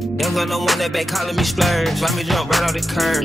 Young got no one that back calling me splurge. Why me jump right off the curb?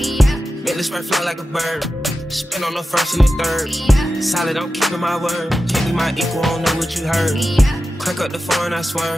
Make the spread fly like a bird. Spin on the first and the third. Solid, I'm keeping my word. Can't be my equal, I don't know what you heard. Crack up the phone, I swear.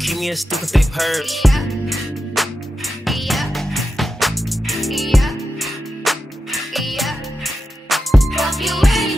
Keep me a stick if they purge.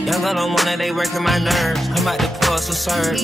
Young got no one that they working my nerves. I'm about to pull us a serve.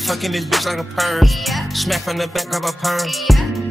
Fucking this bitch like a perm. Smack from the back, grab a perm. Ice,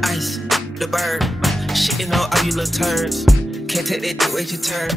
the bird. Shitting on all you little turds. Can't take that dick, wait your turn.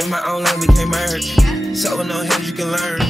In my own lane, we can't merge. So with no hands, you can learn.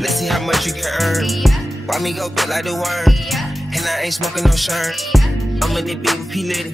Let's see how much you can earn. Why me go big like the worm? And I ain't smoking no shirt. I'm in the beat with P. Litty.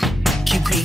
QP,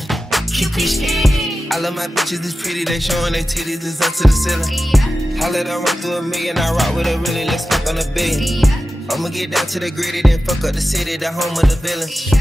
QP. I love my bitches, it's pretty. They showing their titties, it's up to the ceiling. I let her run through a million. I rock with her really, let's fuck on a billion. I'ma get down to the gritty, then fuck up the city, the home of the villains.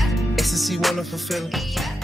Ecstasy, wonderful feeling.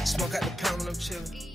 Smoke out the pound when I'm chilling.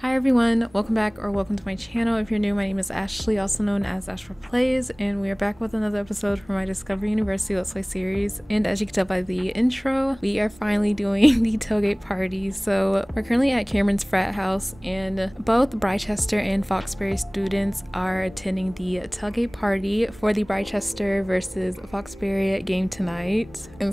Hi everyone, welcome back or welcome to my channel. If you're new, my name is Ashley, also known as Aashwarr Plays, and we are back with another episode from my Discover University Let's Play series. And as you can tell by the intro, we are finally doing the tailgate party. So we're currently at Cameron's frat house, and both Britechester and Foxbury students are attending the tailgate party for the Britechester versus Foxbury game tonight. And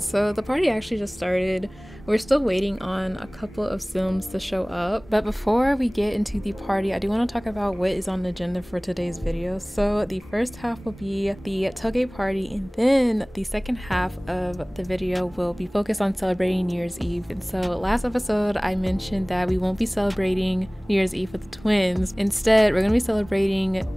so the party actually just started. We're still waiting on a couple of Sims to show up, but before we get into the party, I do want to talk about what is on the agenda for today's video. So the first half will be the tailgate party, and then the second half of the video will be focused on celebrating New Year's Eve. And so last episode, I mentioned that we won't be celebrating New Year's Eve with the twins. Instead, we're going to be celebrating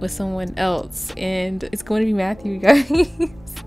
with someone else, and it's going to be Matthew, guys.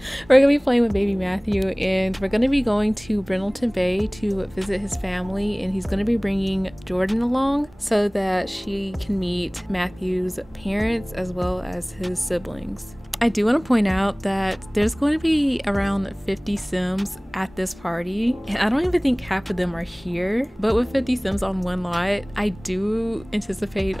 We're gonna be playing with baby Matthew and we're gonna be going to Brindleton Bay to visit his family and he's gonna be bringing Jordyn along so that she can meet Matthew's parents as well as his siblings. I do want to point out that there's going to be around 50 Sims at this party, and I don't even think half of them are here. But with 50 Sims on one lot, I do anticipate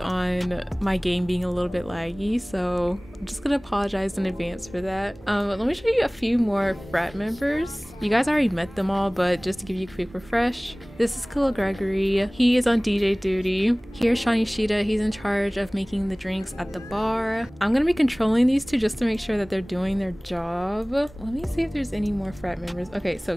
on my game being a little bit laggy, so I'm just gonna apologize in advance for that. Um, let me show you a few more frat members. You guys already met them all, but just to give you a quick refresh, this is Khalil Gregory. He is on DJ duty. Here's Shawnee Shida. He's in charge of making the drinks at the bar. I'm gonna be controlling these two just to make sure that they're doing their job. Let me see if there's any more frat members. Okay, so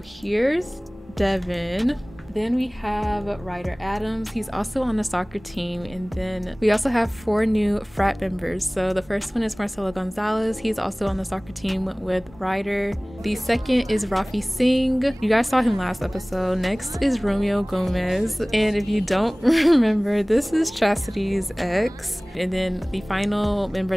here's Devin. Then we have Ryder Adams. He's also on the soccer team. And then we also have four new frat members. So the first one is Marcelo Gonzalez. He's also on the soccer team with Ryder. The second is Rafi Singh. You guys saw him last episode. Next is Romeo Gomez. And if you don't remember, this is Chastity's ex. And then the final member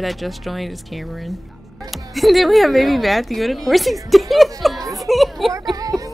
that just joined is Cameron. and then we have baby Matthew, and of course he's dancing.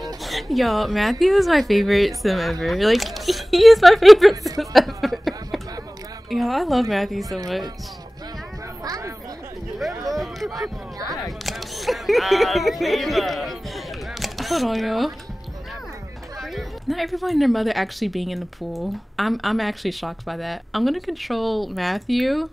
Y'all, Matthew is my favorite sim ever. Like, he is my favorite sim ever. Y'all, I love Matthew so much. Hold on, y'all. Not everyone and their mother actually being in the pool. I'm I'm actually shocked by that. I'm gonna control Matthew,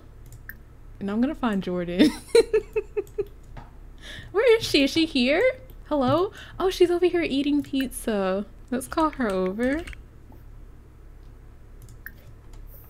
and I'm gonna find Jordyn. Where is she? Is she here? Hello? Oh, she's over here eating pizza. Let's call her over.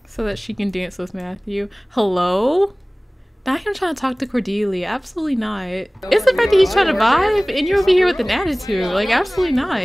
So that she can dance with Matthew. Hello? Not him trying to talk to Cordelia. Absolutely not. It's the fact that he's trying to vibe and you're over here with an attitude. Like, absolutely not.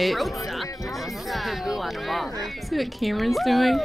See what Cameron's doing?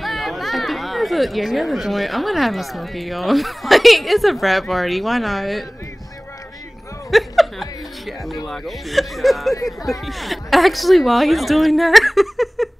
I think there's a, yeah, he has a joint. I'm gonna have a smoky, y'all. like, it's a frat party. Why not? Actually, while he's doing that,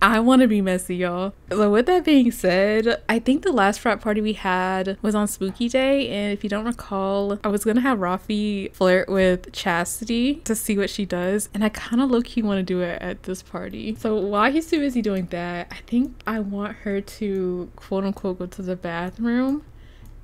I want to be messy, y'all. So, with that being said, I think the last frat party we had was on Spooky Day, and if you don't recall, I was gonna have Rafi flirt with Chastity to see what she does, and I kind of low key want to do it at this party. So, while he's too busy doing that, I think I want her to quote unquote go to the bathroom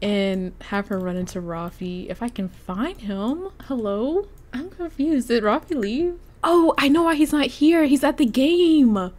and have her run into Rafi if I can find him. Hello? I'm confused. Did Rafi leave? Oh, I know why he's not here. He's at the game.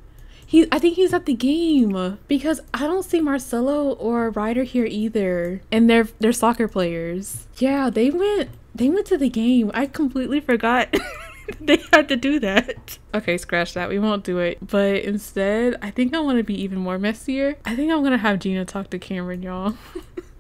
He, I think he's at the game because I don't see Marcelo or Ryder here either, and they're they're soccer players. Yeah, they went they went to the game. I completely forgot. they had to do that. Okay, scratch that. We won't do it. But instead, I think I want to be even more messier. I think I'm gonna have Gina talk to Cameron, y'all.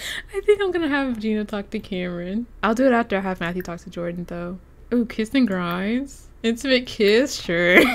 I think I'm gonna have Gina talk to Cameron. I'll do it after I have Matthew talk to Jordyn, though. Ooh, kiss and grinds. Intimate kiss, sure.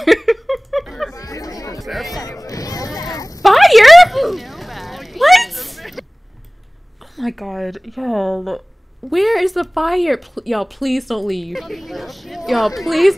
Fire! What? Oh my god, y'all. Where is the fire? Pl y'all, please don't leave. Y'all, please.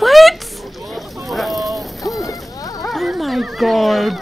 What? Oh my god.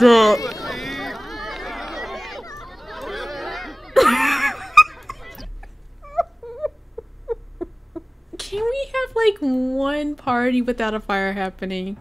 Can we have like one party without a fire happening?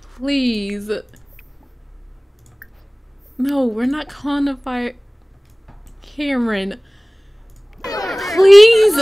Please. No, we're not calling a fire. Cameron. Please!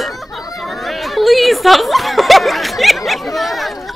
Please stop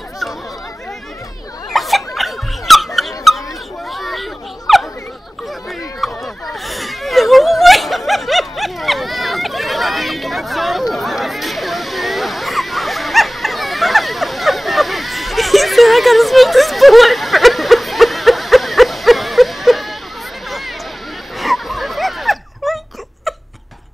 No way! he said I gotta smoke this blunt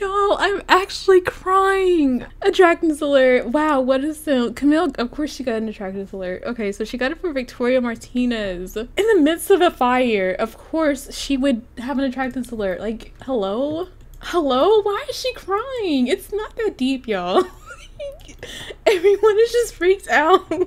Y'all, I'm actually crying. Attractants alert. Wow, what a. Camille, of course she got an attractants alert. Okay, so she got it for Victoria Martinez. In the midst of a fire, of course she would have an attractants alert. Like, hello? Hello? Why is she crying? It's not that deep, y'all. Everyone is just freaked out.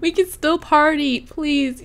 we can still party, please.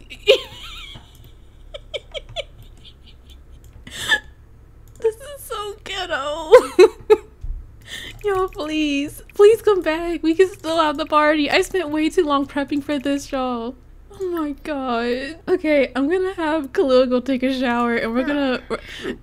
this is so ghetto. Yo, please. Please come back. We can still have the party. I spent way too long prepping for this, y'all. Oh my god. Okay, I'm gonna have Khalil go take a shower and we're gonna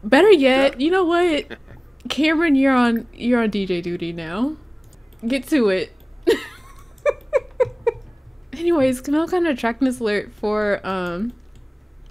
better yet, you know what? Cameron, you're on you're on DJ duty now. Get to it. Anyways, Camille got an attractiveness alert for um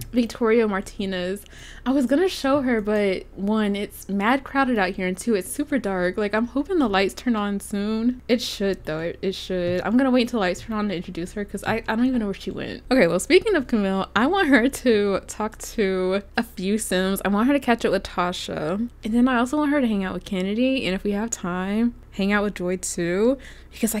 Victoria Martinez. I was gonna show her, but one, it's mad crowded out here, and two, it's super dark. Like, I'm hoping the lights turn on soon. It should, though. It, it should. I'm gonna wait until lights turn on to introduce her because I, I don't even know where she went. Okay, well, speaking of Camille, I want her to talk to a few Sims. I want her to catch up with Tasha. And then I also want her to hang out with Kennedy. And if we have time, hang out with Joy too. Because I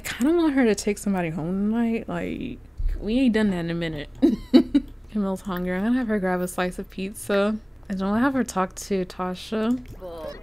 kind of want her to take somebody home tonight. Like, we ain't done that in a minute. Camille's hungry. I'm gonna have her grab a slice of pizza. I don't have her talk to Tasha.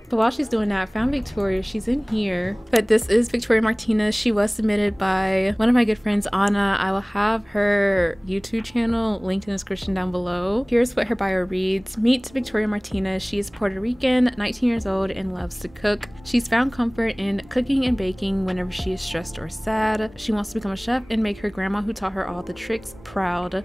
But while she's doing that, I found Victoria. She's in here. But this is Victoria Martinez. She was submitted by one of my good friends, Anna. I will have her YouTube channel linked in the description down below. Here's what her bio reads. Meet Victoria Martinez. She is Puerto Rican, 19 years old, and loves to cook. She's found comfort in cooking and baking whenever she is stressed or sad. She wants to become a chef and make her grandma who taught her all the tricks proud.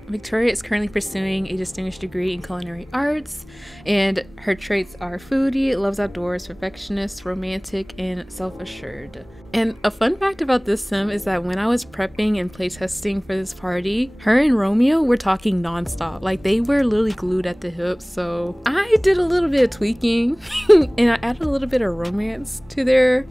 Victoria is currently pursuing a distinguished degree in culinary arts and her traits are foodie, loves outdoors, perfectionist, romantic, and self assured. And a fun fact about this sim is that when I was prepping and playtesting for this party, her and Romeo were talking nonstop. Like they were literally glued at the hip. So I did a little bit of tweaking and I added a little bit of romance to their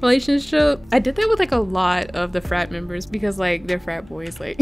relationship. I did that with like a lot of the frat members because like they're frat boys. Like,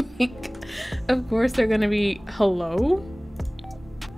of course, they're gonna be hello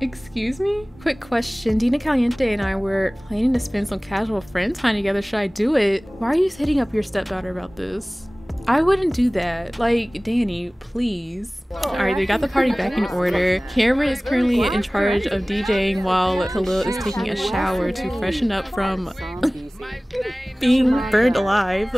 Excuse me? Quick question. Dina Caliente and I were planning to spend some casual friend time together. Should I do it? Why are you hitting up your stepdaughter about this? I wouldn't do that. Like, Danny, please. Alright, they got the party back in order. Cameron is currently in charge of DJing while Khalil is taking a shower to freshen up from being burned alive.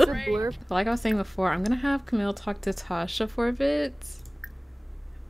like I was saying before, I'm gonna have Camille talk to Tasha for a bit.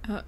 Uh,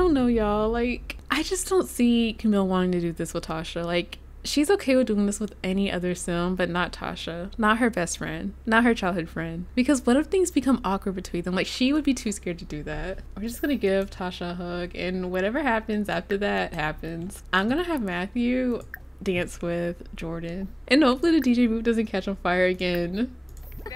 don't know, y'all. Like, I just don't see Camille wanting to do this with Tasha. Like, she's okay with doing this with any other sim, but not Tasha. Not her best friend. Not her childhood friend. Because what if things become awkward between them? Like, she would be too scared to do that. We're just gonna give Tasha a hug, and whatever happens after that happens. I'm gonna have Matthew dance with Jordyn. And hopefully the DJ booth doesn't catch on fire again.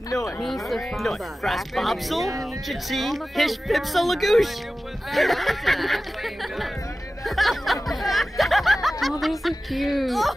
No, uh-huh. no, Fras Bobsel, Jitsi, Hish Pipsa Lagoosh. oh, they're so cute. Oh.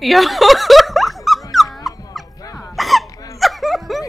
Yo.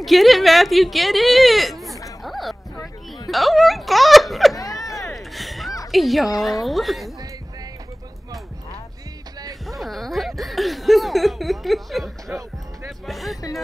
get it, Matthew, get it. Oh, oh my god. Yo.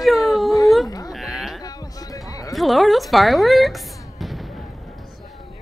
Yo. Hello, are those fireworks?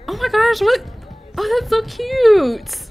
Oh my gosh, what? Oh, that's so cute.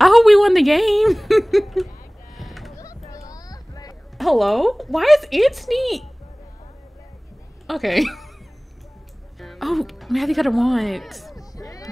I hope we won the game. Hello? Why is Anthony? Okay. Oh, Matthew got a want.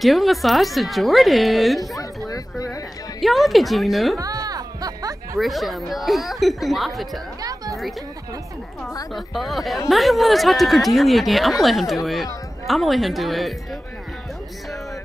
Give a massage to Jordyn. Y'all look at Gina. Grisham. Wafita. Now I want to talk to Cordelia again. I'm gonna let him do it. I'm gonna let him do it.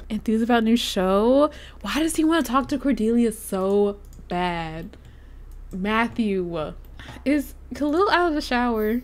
Enthused about new show? Why does he want to talk to Cordelia so bad? Matthew is Khalil out of the shower.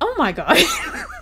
Oh my god.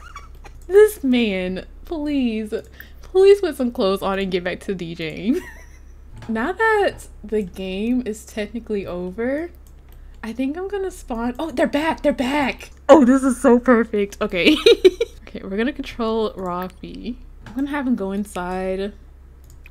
this man, please, please put some clothes on and get back to DJing. now that the game is technically over, I think I'm gonna spawn. Oh, they're back! They're back! Oh, this is so perfect. Okay. okay, we're gonna control Rafi. I'm gonna have him go inside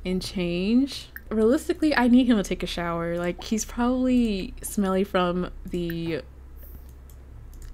and change. Realistically, I need him to take a shower. Like, he's probably smelly from the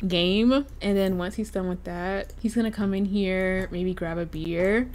game. And then once he's done with that, he's gonna come in here, maybe grab a beer,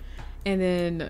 and then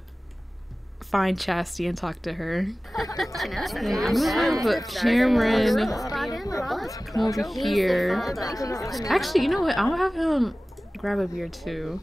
find Chastity and talk to her. I'm gonna have Cameron come over here. Actually, you know what? I'll have him grab a beer too.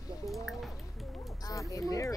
We're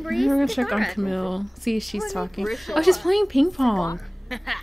gonna check on Camille, see if she's talking. Oh, she's playing ping pong.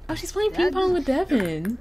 Oh, she's playing ping pong with Devin.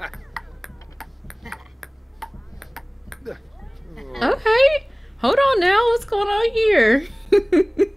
Okay, hold on now. What's going on here?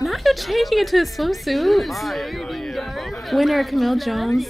you're changing it to a swimsuit. Winner Camille Jones,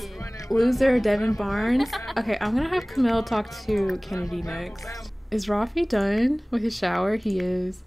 loser Devin Barnes. Okay, I'm gonna have Camille talk to Kennedy next. Is Rafi done with his shower? He is.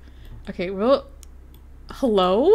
Okay, well, hello?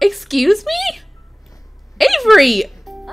Excuse me? Avery!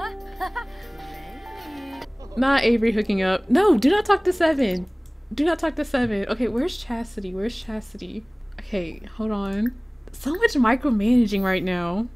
Not Avery hooking up. No, do not talk to Seven. Do not talk to Seven. Okay, where's Chastity? Where's Chastity? Okay, hold on. So much micromanaging right now.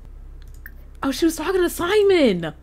Oh, she was talking to Simon.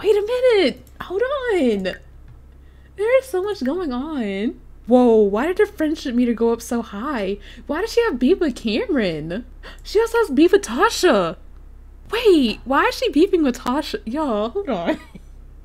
Wait a minute. Hold on. There is so much going on. Whoa, why did her friendship meter go up so high? Why does she have beef with Cameron? She also has beef with Tasha. Wait, why is she beefing with Tasha? Y'all, hold on.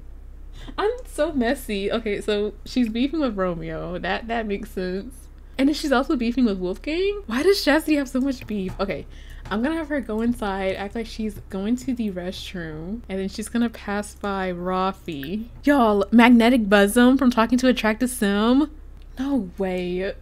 I'm so messy. Okay, so she's beefing with Romeo. That that makes sense. And then she's also beefing with Wolfgang. Why does Chastity have so much beef? Okay, I'm gonna have her go inside, act like she's going to the restroom, and then she's gonna pass by Rafi. Y'all, magnetic bosom from talking to attractive sim? No way.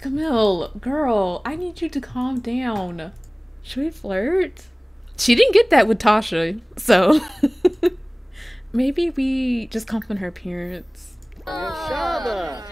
Camille, girl, I need you to calm down. Should we flirt? She didn't get that with Tasha, so maybe we just compliment her appearance. Yoshaba.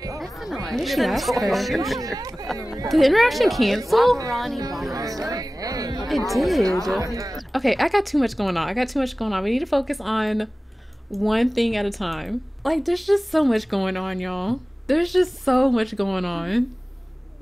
What did she ask her? Did the interaction cancel? It did. Okay, I got too much going on. I got too much going on. We need to focus on one thing at a time. Like, there's just so much going on, y'all. There's just so much going on.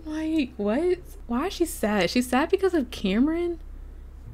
Like, what? Why is she sad? She's sad because of Cameron?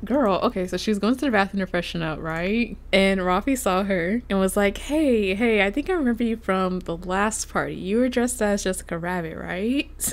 Girl, okay, so she was going to the bathroom to freshen up, right? And Rafi saw her and was like, hey, hey, I think I remember you from the last party. You were dressed as Jessica Rabbit, right?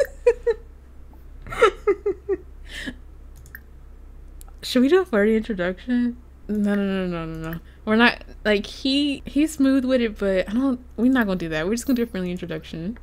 Should we do a flirty introduction? No, no, no, no, no, no. We're not like he he's smooth with it, but I don't. We're not gonna do that. We're just gonna do a friendly introduction.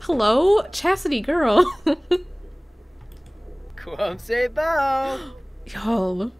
Hello, Chastity girl. Quom say bow. Y'all.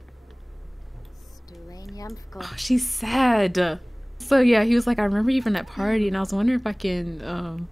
Oh, she's sad. So yeah, he was like, I remember you from that party, and I was wondering if I can um,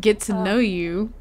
get to know you.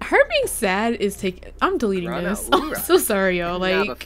Her being sad is take. I'm deleting this. I'm so sorry, y'all. Like,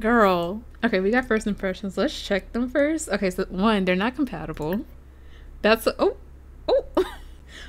girl. Okay, we got first impressions. Let's check them first. Okay, so one, they're not compatible. That's oh, oh.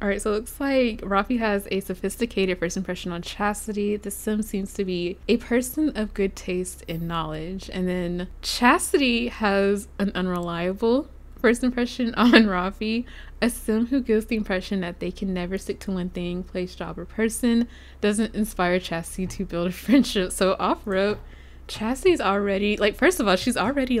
All right, so it looks like Rafi has a sophisticated first impression on Chastity. The sim seems to be a person of good taste and knowledge. And then Chastity has an unreliable first impression on Rafi. A sim who gives the impression that they can never stick to one thing, place, job, or person, doesn't inspire Chastity to build a friendship. So off rip, Chastity's already like first of all, she's already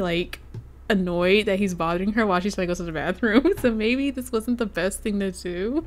like annoyed that he's bothering her while she's trying to go to the bathroom. So maybe this wasn't the best thing to do.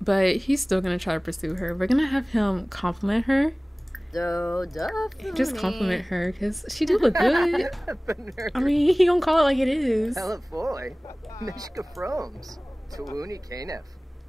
But he's still gonna try to pursue her. We're gonna have him compliment her. So definitely. Just compliment her because she do look good. I mean, he gonna call it like it is. Telefoy. Mishka Froms. Tuuni Kanef.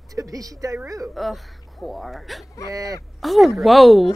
Tabishi Dairu. Ugh, Quar. Yeah. Oh, whoa.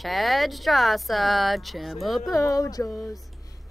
Chad Jasa, Chima Bojas.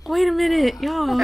Wait a minute, y'all.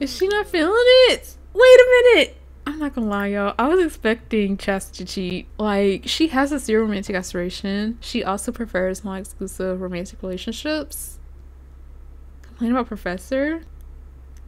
Is she not feeling it? Wait a minute. I'm not gonna lie, y'all. I was expecting Chess to cheat. Like, she has a zero romantic aspiration. She also prefers non exclusive romantic relationships. Complain about Professor?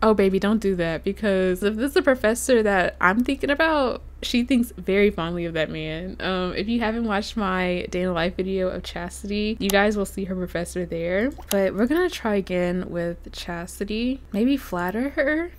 Oh, baby, don't do that because if this is a professor that I'm thinking about, she thinks very fondly of that man. Um, if you haven't watched my day in the life video of Chastity, you guys will see her professor there. But we're gonna try again with Chastity. Maybe flatter her.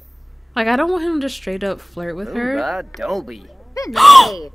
Like I don't want him to straight up flirt with her. Hoorah, Dolby. Benay.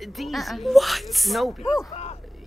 Deezy. What? Nobi.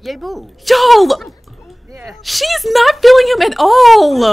Yebu. Y'all, she's not feeling him at all.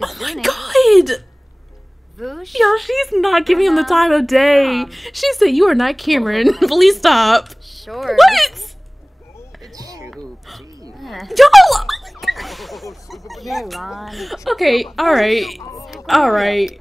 Oh my god. Voosh. Y'all, she's not giving him the uh-huh. time of day. She said, "You are not Cameron. Please stop." Sure. What? It's you. Gee. Y'all. Okay, all right, all right.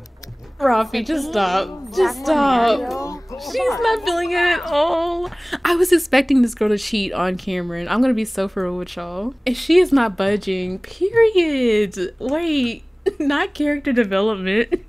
Rafi, just stop. Just stop. She's not feeling it at all. I was expecting this girl to cheat on Cameron. I'm gonna be so for real with y'all. And she is not budging. Period. Wait, not character development.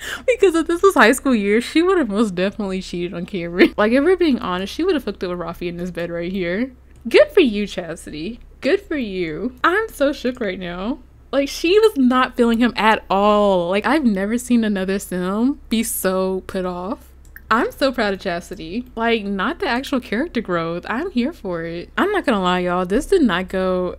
Because if this was high school years, she would have most definitely cheated on Cameron. Like, if we're being honest, she would have hooked up with Rafi in this bed right here. Good for you, Chastity. Good for you. I'm so shook right now. Like, she was not feeling him at all. Like, I've never seen another sim be so put off. I'm so proud of Chastity. Like, not the actual character growth. I'm here for it. I'm not gonna lie, y'all. This did not go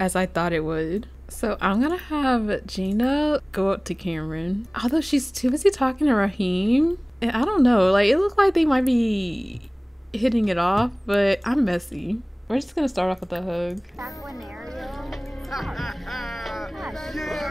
as I thought it would. So I'm gonna have Gina go up to Cameron. Although she's too busy talking to Raheem. And I don't know. Like, it looked like they might be hitting it off, but I'm messy. We're just gonna start off with a hug.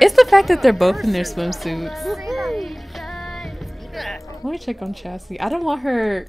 It's the fact that they're both in their swimsuits. Let me check on Chassie. I don't want her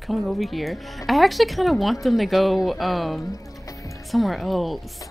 coming over here. I actually kind of want them to go um somewhere else.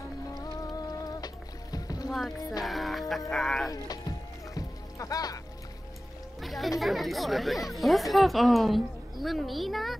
Simply snippet. Let's have um Lumina?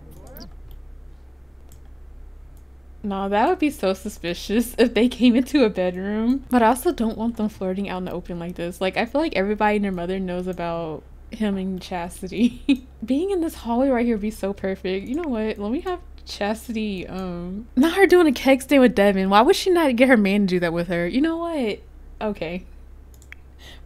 no, that would be so suspicious if they came into a bedroom. But I also don't want them flirting out in the open like this. Like I feel like everybody and their mother knows about him and Chastity. Being in this hallway right here would be so perfect. You know what? Let me have Chastity um not her doing a keg stand with Devin. Why would she not get her man to do that with her? You know what? Okay.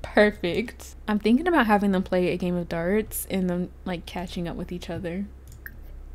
Perfect. I'm thinking about having them play a game of darts and them like catching up with each other.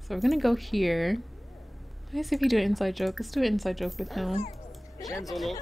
So we're gonna go here. Let me see if he do an inside joke. Let's do an inside joke with him.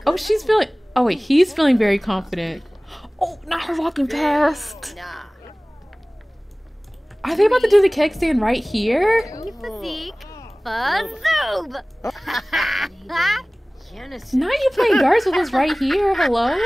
Oh, she's feeling. Oh wait, he's feeling very confident. Oh, not her walking past. Are they about to do the keg stand right here? Physique. Fazoob. Now you playing darts with us right here. Hello.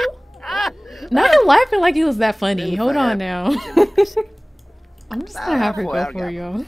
Now you're laughing like it was that funny. Hold on now. I'm just gonna have her go for y'all.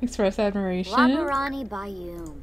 Express admiration. Labarani Bayum.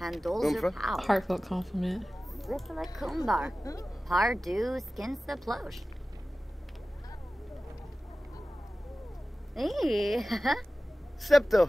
Handolzer Umfra? Heartfelt compliment. Ripala Kumbar. Pardu Skinsta Plosh. Hey. Septo.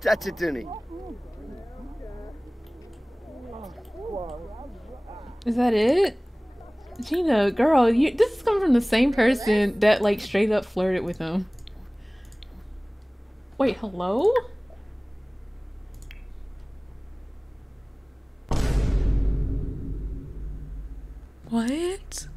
Tachatuni. Is that it? Gina, girl, you this is coming from the same person that like straight up flirted with him. Wait, hello? What?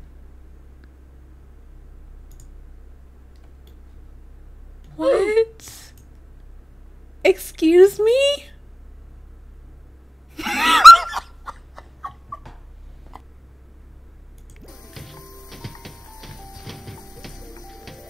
What? Excuse me?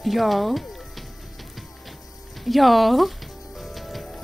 Y'all. Y'all.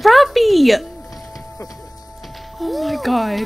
Robbie! Oh my god.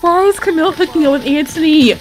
Why is Camille hooking up with Anthony?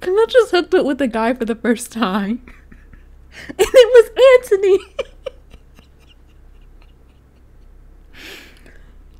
Camille just hooked up with a guy for the first time. And it was Anthony.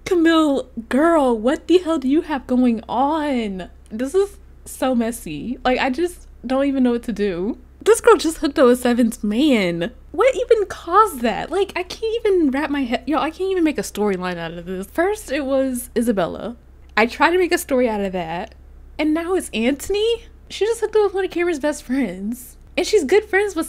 Camille, girl, what the hell do you have going on? This is so messy. Like, I just don't even know what to do. This girl just hooked up with Seven's man. What even caused that? Like, I can't even wrap my head. Yo, I can't even make a storyline out of this. First, it was Isabella. I tried to make a story out of that. And now it's Anthony? She just hooked up with one of Cameron's best friends. And she's good friends with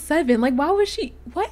Seven. Like, why was she. What?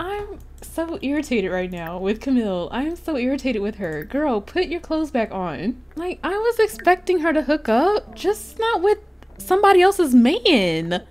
I'm so irritated right now with Camille. I'm so irritated with her. Girl, put your clothes back on. Like, I was expecting her to hook up, just not with somebody else's man.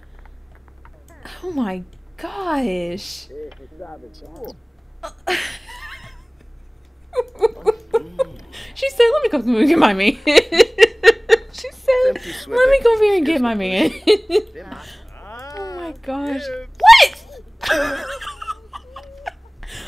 Oh my gosh. she said, let me go get my man. she said, let me go over here and get my man. oh my gosh. What?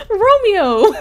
Romeo.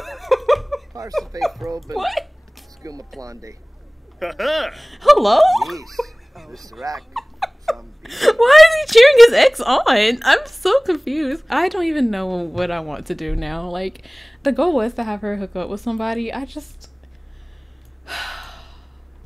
Parsiface Probe and what? Skuma Plande. Hello? Yes. This rack. Some Why is he cheering his ex on? I'm so confused. I don't even know what I want to do now. Like, the goal was to have her hook up with somebody. I just.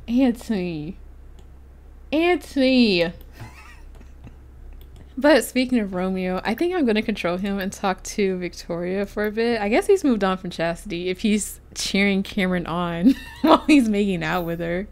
Anthony. Anthony. But speaking of Romeo, I think I'm going to control him and talk to Victoria for a bit. I guess he's moved on from Chastity if he's cheering Cameron on while he's making out with her.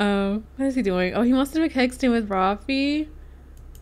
Um, what is he doing? Oh, he wants to do a texting with Rafi.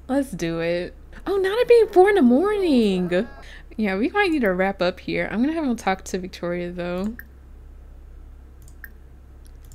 Let's do it. Oh, not it being four in the morning. Yeah, we might need to wrap up here. I'm gonna have him talk to Victoria though. I'm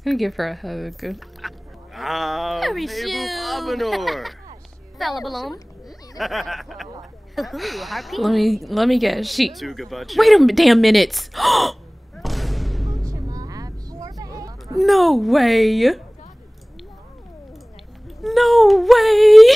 gonna give her a hug. Ah, Harry Mabel Shue. Abenor. Fella balloon. Ooh, harpy. Let me let me guess. She wait a damn minute. no way. No way.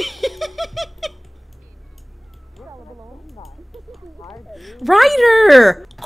Ryder.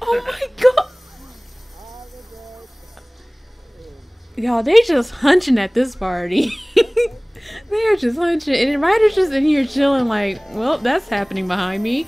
Oh my god. Y'all, they just hunching at this party. they are just hunching. And Ryder's just in here chilling like, well, that's happening behind me.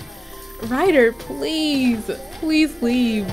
Ryder, please, please leave.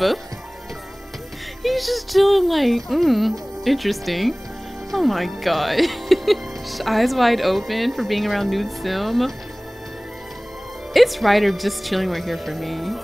He's just chilling like, mm, interesting. Oh my god. Eyes wide open for being around Nude Sim. It's Ryder just chilling right here for me.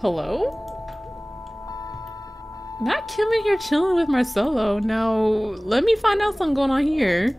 Hello? Not Kim in here chilling with Marcelo. Now, let me find out something going on here.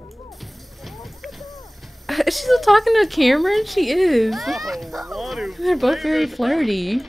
Is she still talking to Cameron? She is. They're both very flirty.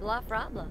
La Frabla.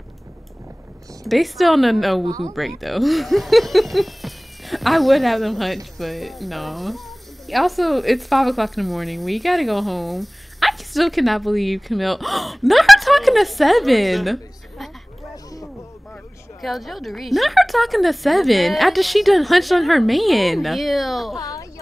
They still don't know woohoo break though. I would have them hunch, but no. Also, it's five o'clock in the morning. We gotta go home. I still cannot believe Camille. Not her talking to Seven. Caljo Dorish. Not her talking to Seven after she done hunched on her man. Oh, you.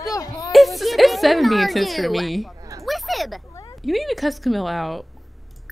It's it's Seven being intense for me. Wissib. You need to cuss Camille out.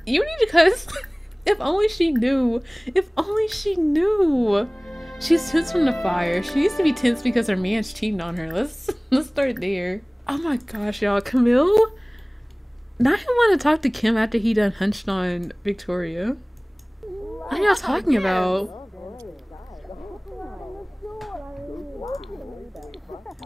You need to cuss. if only she knew. If only she knew. She's tense from the fire. She needs to be tense because her man's cheating on her. Let's let's start there. Oh my gosh, y'all. Camille. Not him want to talk to Kim after he done hunched on Victoria. What are y'all talking about?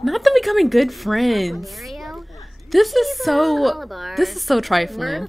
Not them becoming good friends. This is so. This is so trifling.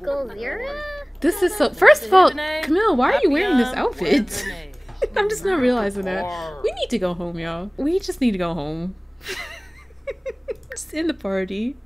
This is so. First of all, Camille, why are you wearing this outfit? I'm just not realizing that. We need to go home, y'all. We just need to go home. just end the party.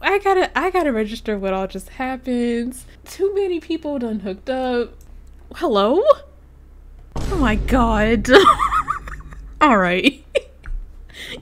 I gotta I gotta register what all just happens. Too many people done hooked up. Hello? Oh my god. Alright.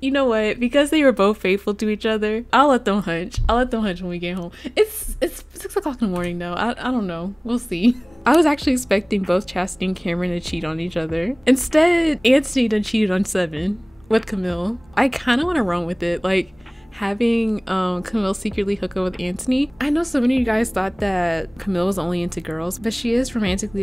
You know what? Because they were both faithful to each other, I'll let them hunch. I'll let them hunch when we get home. It's it's six o'clock in the morning though. I I don't know. We'll see. I was actually expecting both Chastity and Cameron to cheat on each other. Instead, Anthony done cheated on Seven with Camille. I kind of want to run with it. Like, having um, Camille secretly hook up with Anthony. I know so many of you guys thought that Camille was only into girls, but she is romantically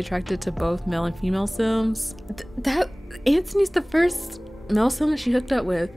attracted to both male and female Sims. Th- that Anthony's the first male Sim that she hooked up with.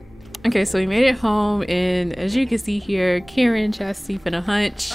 Okay, so we made it home, and as you can see here, Karen, Chastity, and a hunch.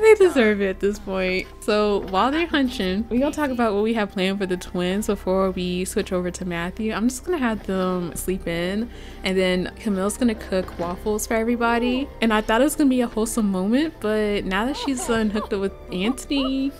they deserve it at this point. So while they're hunching, we gonna talk about what we have planned for the twins before we switch over to Matthew. I'm just gonna have them sleep in, and then Camille's gonna cook waffles for everybody. And I thought it was gonna be a wholesome moment, but now that she's done hooked up with Anthony,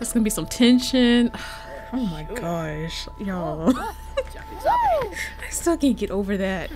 there's gonna be some tension. Oh my gosh, y'all. I still can't get over that.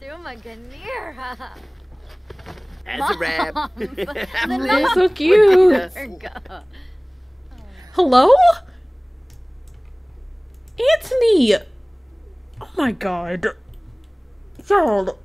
Through my near. That's a wrap. They're so cute. Hello? Anthony! Oh my god. Y'all.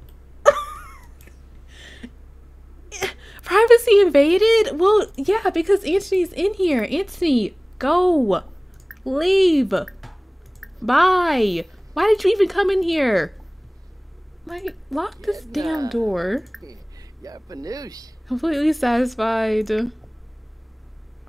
Privacy invaded? Well, yeah, because Anthony's in here. Anthony, go. Leave. Bye. Why did you even come in here? Like, lock this damn door. Yeah. Completely satisfied.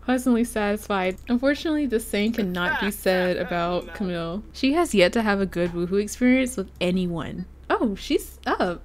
Pleasantly satisfied. Unfortunately, the same cannot be said about Camille. She has yet to have a good woohoo experience with anyone. Oh, she's up.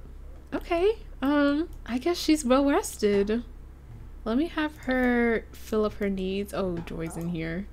Okay. Um, I guess she's well rested. Let me have her fill up her needs. Oh, Joy's in here.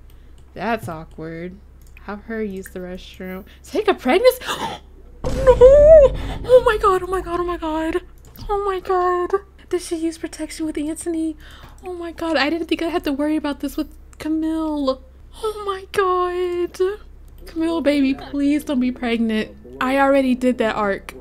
That's awkward. Have her use the restroom. Take a pregnancy. no! Oh my god! Oh my god! Oh my god! Oh my god! Did she use protection with Anthony? Oh my god! I didn't think I had to worry about this with Camille. Oh my god! Camille, baby, please don't be pregnant. I already did that arc.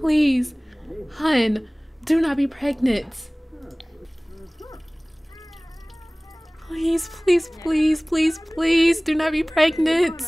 Please, hun, do not be pregnant. Please, please, please, please, please do not be pregnant.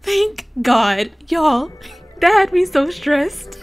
Thank God. Y'all, that had me so stressed.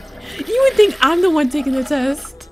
You would think I'm the one taking the test.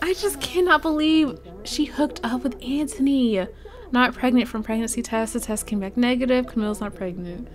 I just cannot believe she hooked up with Anthony. Not pregnant from pregnancy test. The test came back negative. Camille's not pregnant.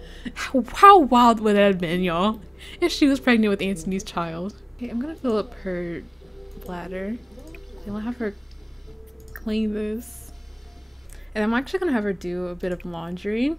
How, wild would that have been, y'all? If she was pregnant with Anthony's child. Okay, I'm gonna fill up her bladder. And I'll have her clean this. And I'm actually gonna have her do a bit of laundry.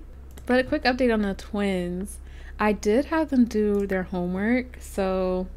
But a quick update on the twins. I did have them do their homework, so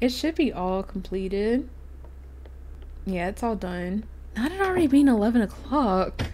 it should be all completed. Yeah, it's all done. Not it already being 11 o'clock.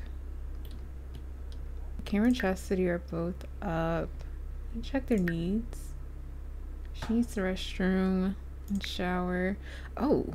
Cameron and Chastity are both up. Check their needs. She needs the restroom and shower. Oh,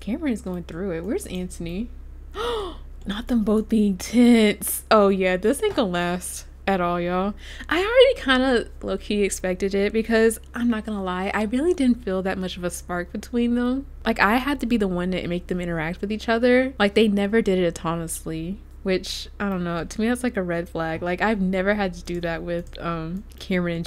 Cameron's going through it. Where's Anthony? Not them both being tense. Oh yeah, this ain't gonna last at all, y'all. I already kind of low key expected it because I'm not gonna lie, I really didn't feel that much of a spark between them. Like, I had to be the one to make them interact with each other. Like, they never did it autonomously. Which I don't know. To me, that's like a red flag. Like I've never had to do that with um, Cameron and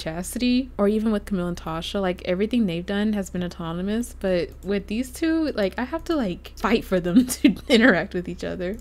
Chastity, or even with Camille and Tasha. Like everything they've done has been autonomous, but with these two, like I have to like fight for them to interact with each other.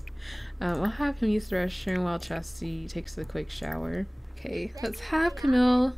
Um, I'll have him use the restroom while Chastity takes a quick shower. Okay, let's have Camille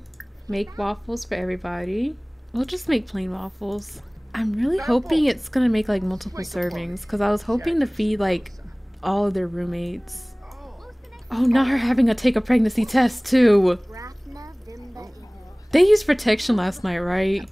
make waffles for everybody. We'll just make plain waffles. I'm really hoping it's gonna make like multiple servings because I was hoping to feed like all of their roommates. Oh, oh now her having to take a pregnancy test too. They used protection last night, right?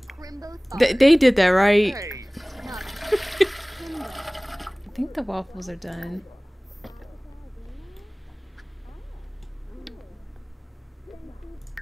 They, they did that, right? I think the waffles are done.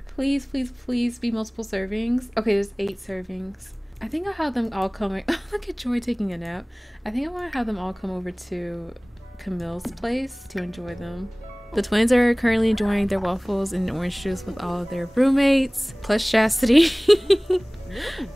Please, please, please be multiple servings. Okay, there's eight servings. I think I'll have them all come. Look at Joy taking a nap. I think I want to have them all come over to Camille's place to enjoy them. The twins are currently enjoying their waffles and orange juice with all of their roommates, plus Chastity.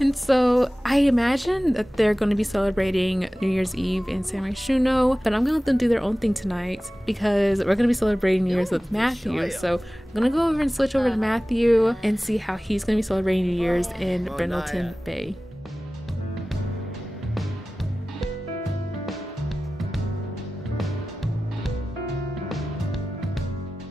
And so I imagine that they're going to be celebrating New Year's Eve in San Myshuno, but I'm going to let them do their own thing tonight because we're going to be celebrating New Year's with Matthew. So I'm going to go over and switch over to Matthew and see how he's going to be celebrating New Year's in Brindleton Bay.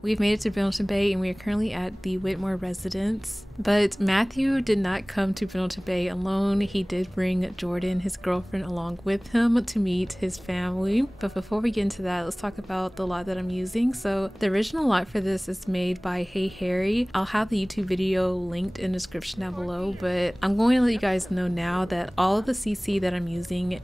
We've made it to Brindleton Bay and we are currently at the Whitmore residence. But Matthew did not come to Brindleton Bay alone. He did bring Jordyn, his girlfriend, along with him to meet his family. But before we get into that, let's talk about the lot that I'm using. So the original lot for this is made by Hey Harry. I'll have the YouTube video linked in the description down below, but I'm going to let you guys know now that all of the CC that I'm using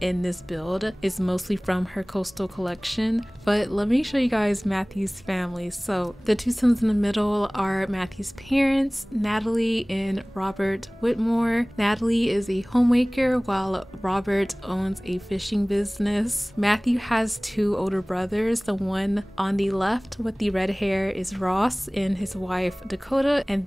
in this build is mostly from her coastal collection. But let me show you guys Matthew's family. So the two sons in the middle are Matthew's parents, Natalie and Robert Whitmore. Natalie is a homemaker while Robert owns a fishing business. Matthew has two older brothers. The one on the left with the red hair is Ross and his wife Dakota, and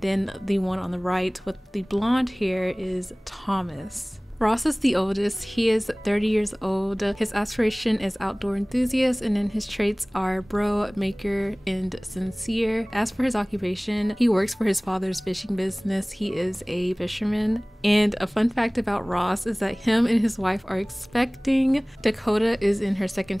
then the one on the right with the blonde hair is Thomas. Ross is the oldest. He is 30 years old. His aspiration is outdoor enthusiast, and then his traits are bro, maker, and sincere. As for his occupation, he works for his father's fishing business. He is a fisherman. And a fun fact about Ross is that him and his wife are expecting. Dakota is in her second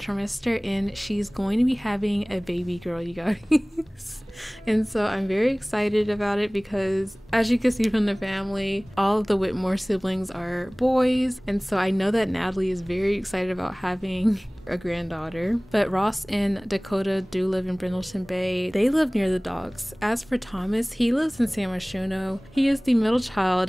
trimester, and she's going to be having a baby girl, you guys. and so I'm very excited about it because, as you can see from the family, all of the Whitmore siblings are boys. And so I know that Natalie is very excited about having a granddaughter. But Ross and Dakota do live in Brindleton Bay. They live near the docks. As for Thomas, he lives in San Myshuno. He is the middle child.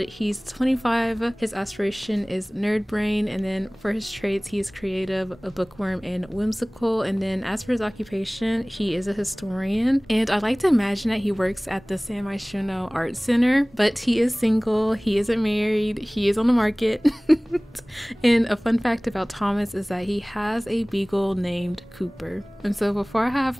He's 25. His aspiration is nerd brain. And then for his traits, he is creative, a bookworm, and whimsical. And then as for his occupation, he is a historian. And I like to imagine that he works at the San Myshuno Art Center, but he is single. He isn't married. He is on the market. and a fun fact about Thomas is that he has a beagle named Cooper. And so before I have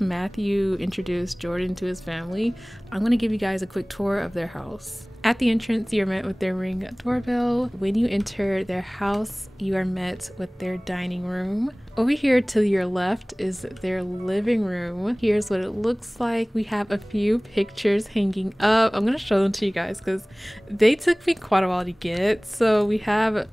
Matthew introduce Jordyn to his family, I'm to give you guys a quick tour of their house. At the entrance, you're met with their ring doorbell. When you enter their house, you are met with their dining room. Over here to your left is their living room. Here's what it looks like. We have a few pictures hanging up. I'm gonna show them to you guys because they took me quite a while to get. So we have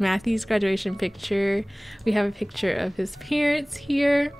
Matthew's graduation picture. We have a picture of his parents here.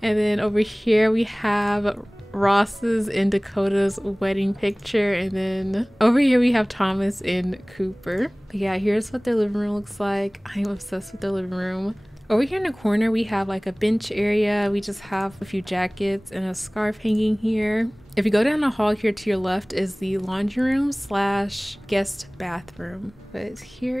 And then over here we have Ross's and Dakota's wedding picture. And then over here we have Thomas and Cooper. But yeah, here's what their living room looks like. I am obsessed with their living room. Over here in the corner, we have like a bench area. We just have a few jackets and a scarf hanging here. If you go down the hall here to your left is the laundry room slash guest bathroom. But here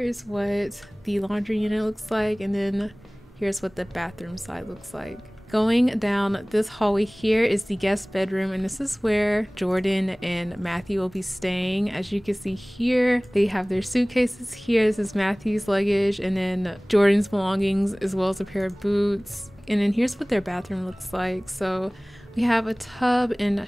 is what the laundry unit looks like. And then here's what the bathroom side looks like. Going down this hallway here is the guest bedroom and this is where Jordyn and Matthew will be staying. As you can see here, they have their suitcases here. This is Matthew's luggage and then Jordyn's belongings as well as a pair of boots. And then here's what their bathroom looks like. So we have a tub and a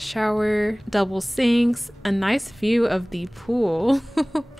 shower, double sinks, a nice view of the pool.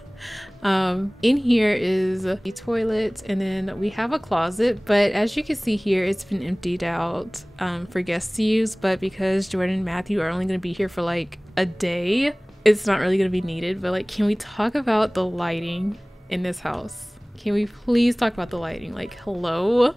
Um, in here is the toilet and then we have a closet, but as you can see here, it's been emptied out um, for guests to use, but because Jordyn and Matthew are only going to be here for like a day, it's not really going to be needed. But like, can we talk about the lighting in this house? Can we please talk about the lighting? Like, hello?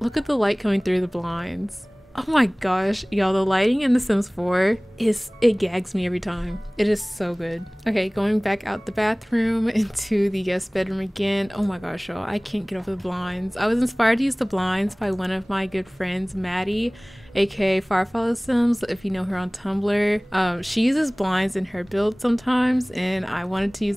Look at the light coming through the blinds. Oh my gosh, y'all, the lighting in The Sims 4 is, it gags me every time. It is so good. Okay, going back out the bathroom into the guest bedroom again. Oh my gosh, y'all, I can't get over the blinds. I was inspired to use the blinds by one of my good friends, Maddie, aka Firefly Sims, if you know her on Tumblr. Um, she uses blinds in her build sometimes, and I wanted to use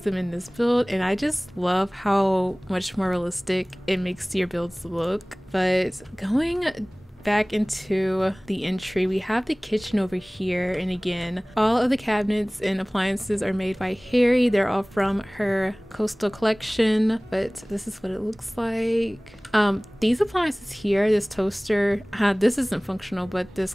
them in this build, and I just love how much more realistic it makes your builds look. But going back into the entry, we have the kitchen over here. And again, all of the cabinets and appliances are made by Harry. They're all from her coastal collection, but this is what it looks like. Um, these appliances here, this toaster, uh, this isn't functional, but this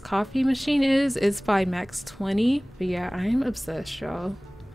coffee machine is, is by Max 20. But yeah, I'm obsessed, y'all.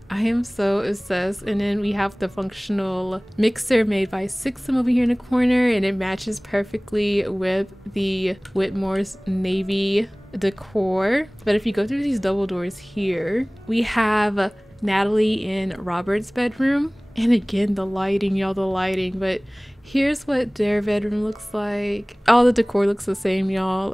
I am so obsessed. And then we have the functional mixer made by Sixum over here in the corner, and it matches perfectly with the Whitmore's navy decor. But if you go through these double doors here, we have Natalie in Robert's bedroom. And again, the lighting, y'all, the lighting. But here's what their bedroom looks like. All the decor looks the same, y'all.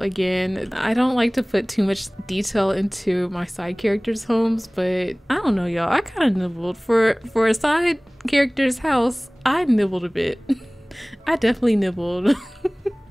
Again, I don't like to put too much detail into my side characters' homes, but I don't know, y'all. I kind of nibbled for for a side character's house. I nibbled a bit. I definitely nibbled.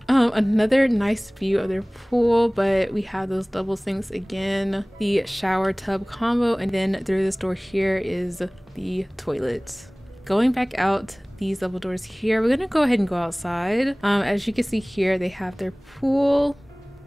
Um, another nice view of their pool, but we have those double sinks again, the shower tub combo, and then through this door here is the toilet. Going back out these double doors here, we're gonna go ahead and go outside. Um, as you can see here, they have their pool,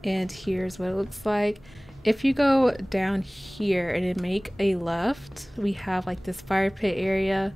and here's what it looks like. If you go down here and make a left, we have like this fire pit area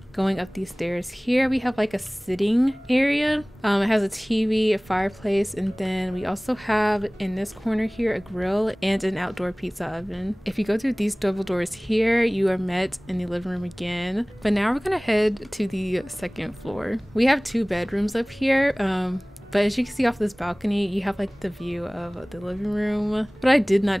going up these stairs. Here we have like a sitting area. Um, it has a tv a fireplace and then we also have in this corner here a grill and an outdoor pizza oven. If you go through these double doors here you are met in the living room again. But now we're gonna head to the second floor. We have two bedrooms up here. Um, but as you can see off this balcony, you have like the view of the living room. But I did not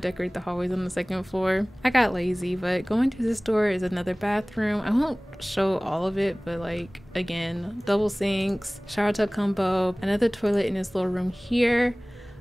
decorate the hallways on the second floor. I got lazy, but going to this door is another bathroom. I won't show all of it, but like again, double sinks, shower tub combo, another toilet in this little room here.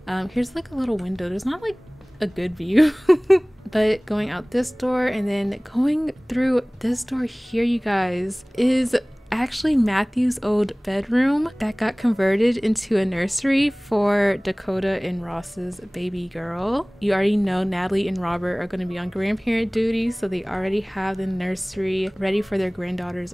Um, here's like a little window. There's not like a good view. but going out this door and then going through this door here you guys is actually Matthew's old bedroom that got converted into a nursery for Dakota and Ross's baby girl. You already know Natalie and Robert are going to be on grandparent duty, so they already have the nursery ready for their granddaughter's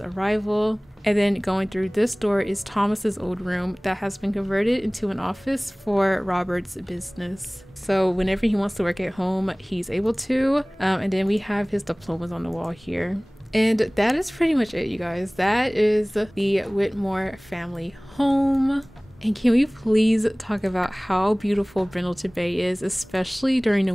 arrival. And then going through this door is Thomas's old room that has been converted into an office for Robert's business. So whenever he wants to work at home, he's able to. Um, and then we have his diplomas on the wall here. And that is pretty much it, you guys. That is the Whitmore family home. And can we please talk about how beautiful Brindleton Bay is, especially during the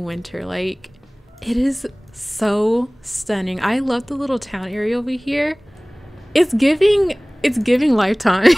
winter? Like, it is so stunning. I love the little town area over here. It's giving, it's giving Lifetime.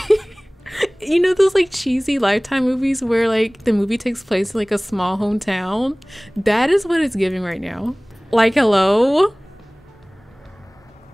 you know those like cheesy Lifetime movies where like the movie takes place in like a small hometown? That is what it's giving right now. Like, hello?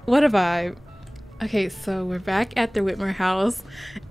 What a vibe. Okay, so we're back at the Whitmore house,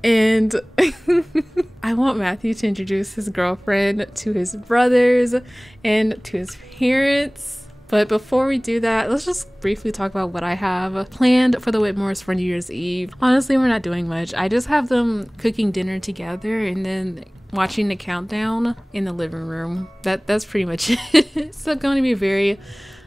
and I want Matthew to introduce his girlfriend to his brothers and to his parents. But before we do that, let's just briefly talk about what I have planned for the Whitmores for New Year's Eve. Honestly, we're not doing much. I just have them cooking dinner together and then watching the countdown in the living room. That that's pretty much it. it's going to be very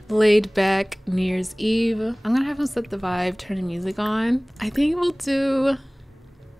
laid back New Year's Eve. I'm gonna have him set the vibe, turn the music on. I think we'll do,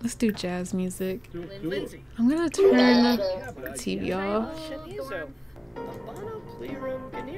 let's do jazz music. I'm gonna turn the TV off.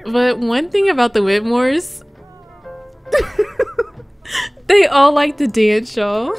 But one thing about the Whitmores, they all like the dance show.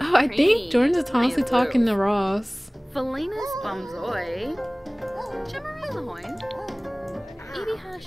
oh, I think Jordyn's honestly talking to Ross. Felina's Bumzoy.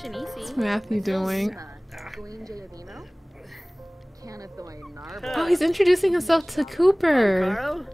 What's Matthew doing? Oh, he's introducing himself to Cooper.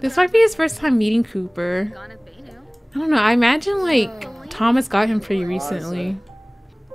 This might be his first time meeting Cooper. I don't know. I imagine like Thomas got him pretty recently.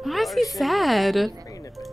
Why is he sad?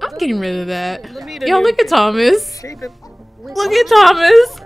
I'm getting rid of that. Yo, look at Thomas. Look at Thomas.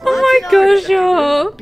Oh my gosh, y'all.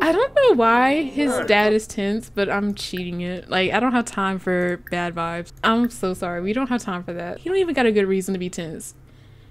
I don't know why his dad is tense, but I'm cheating it. Like, I don't have time for bad vibes. I'm so sorry. We don't have time for that. He don't even got a good reason to be tense.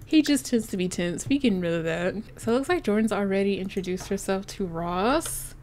He just tends to be tense. We getting rid of that. So it looks like Jordyn's already introduced herself to Ross.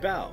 Bow.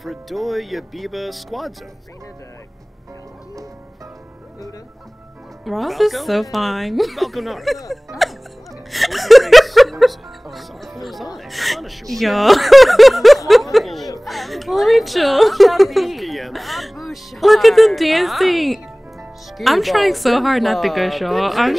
Fredoy Yabiba Squadzo. Ross is so fine. Yo. Let me chill. Look at them dancing. I'm trying so hard not to go, y'all. I'm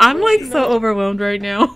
I'm like so overwhelmed right now.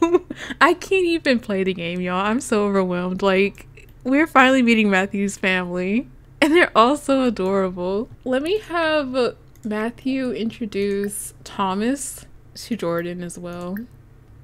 I can't even play the game, y'all. I'm so overwhelmed. Like, we're finally meeting Matthew's family, and they're all so adorable. Let me have Matthew introduce Thomas to Jordyn as well.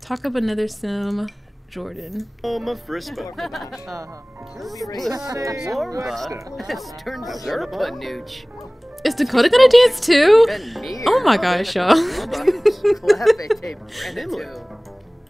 Talk up another sim, Jordyn. Home of Frisbee. Stern Zerpa nooch. Is Dakota gonna dance too? Oh my gosh, y'all.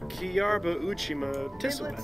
Kiarba Uchima Tisuma.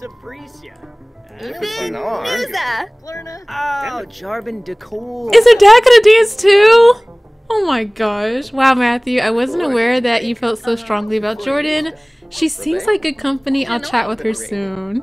Oh, Jarbin Decor. Is her dad gonna dance too? Oh my gosh. Wow, Matthew, I wasn't aware that you felt so strongly about Jordyn. She seems like good company. I'll chat with her soon.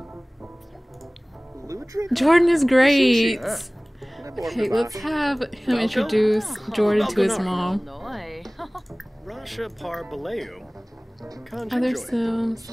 Jordyn is great. Okay, let's have him introduce Jordyn to his mom. Other sims.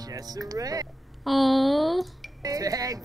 Oh. Zag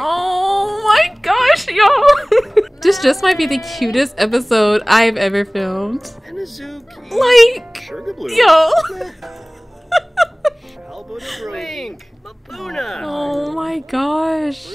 Oh my gosh, y'all! This just might be the cutest episode I've ever filmed. Enazuki. Like, Sugar Blue. yo! Oh my gosh.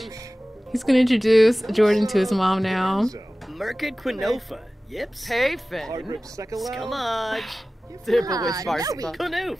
He's gonna introduce Jordyn to his mom now. Merkid Quinofa. Yips. Payfin. Hardrip Sekalau. Skamaj. Kunoof.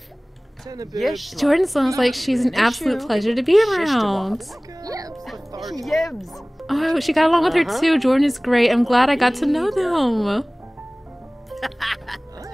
Yes. Jordyn sounds like she's an absolute pleasure to be around. Yibs. Oh, she got along with her too. Jordyn is great. I'm glad I got to know them.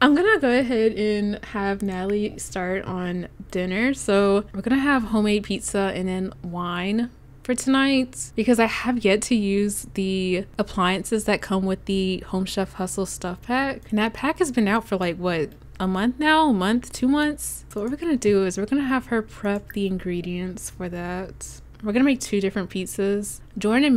I'm gonna go ahead and have Natalie start on dinner. So we're gonna have homemade pizza and then wine for tonight because I have yet to use the appliances that come with the Home Chef Hustle stuff pack. And that pack has been out for like what? A month now? A month? Two months? So what we're gonna do is we're gonna have her prep the ingredients for that. We're gonna make two different pizzas. Jordyn and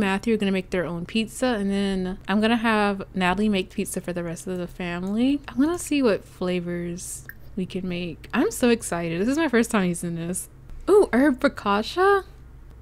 Matthew are gonna make their own pizza, and then I'm gonna have Natalie make pizza for the rest of the family. I'm gonna see what flavors we can make. I'm so excited. This is my first time using this. Ooh, herb focaccia?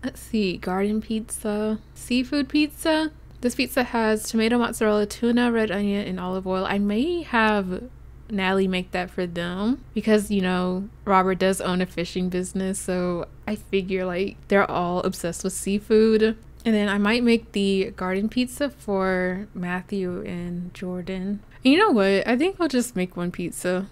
Let's see, garden pizza, seafood pizza. This pizza has tomato, mozzarella, tuna, red onion, and olive oil. I may have Natalie make that for them because you know Robert does own a fishing business, so I figure like they're all obsessed with seafood. And then I might make the garden pizza for Matthew and Jordyn. And you know what? I think we'll just make one pizza.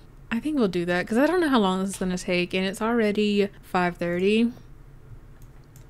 I think we'll do that because I don't know how long this is gonna take, and it's already 5:30.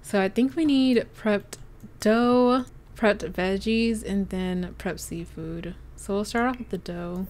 So I think we need prepped dough, prepped veggies, and then prepped seafood. So we'll start off with the dough.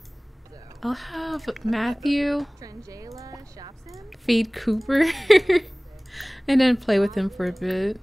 I'll have Matthew feed Cooper and then play with him for a bit.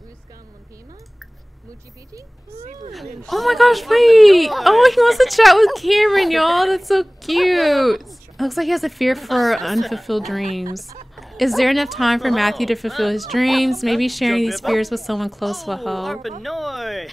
Oh my gosh, wait! Oh, he wants to chat with Cameron, y'all. That's so cute. Looks like he has a fear for unfulfilled dreams. Is there enough time for Matthew to fulfill his dreams? Maybe sharing these fears with someone close will help. Oh,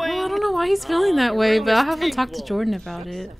I don't know why he's feeling that way, but I'll have him talk to Jordyn about it.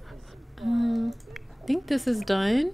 Um, I think this is done.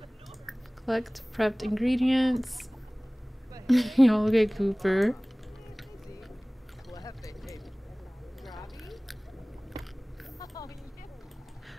Collect prepped ingredients. Y'all look at Cooper.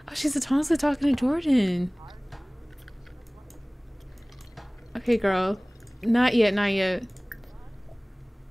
Oh, she's autonomously talking to Jordyn. Okay, girl. Not yet, not yet.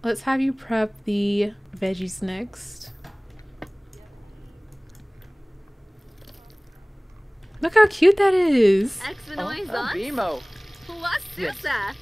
Let's have you prep the veggies next. Look how cute that is. Bimo. Wasusa.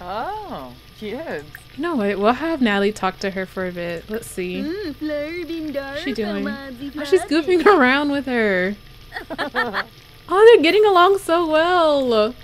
Oh, kids. Oh, no, wait. We'll have Natalie talk to her for a bit. Let's see. What's she doing? Oh, she's goofing around with her. oh, they're getting along so well.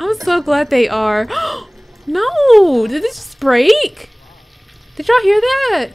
I'm so glad they are. no! Did this just break? Did y'all hear that?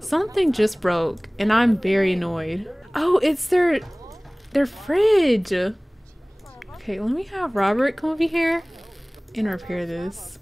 Something just broke, and I'm very annoyed. Oh, it's their their fridge. Okay, let me have Robert come over here and repair this.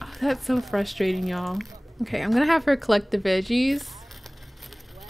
Oh, that's so frustrating, y'all. Okay, I'm gonna have her collect the veggies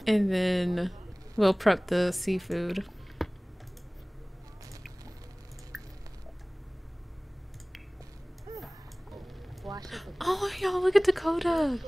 and then we'll prep the seafood. Oh, y'all, look at Dakota.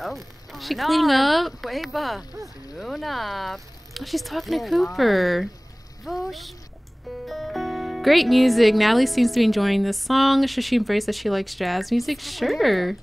Oh, She cleaning up? Weba. Tuna. Oh, she's talking to Cooper. Voosh. Great music. Natalie seems to be enjoying this song. Should she embrace that she likes jazz music? Sure.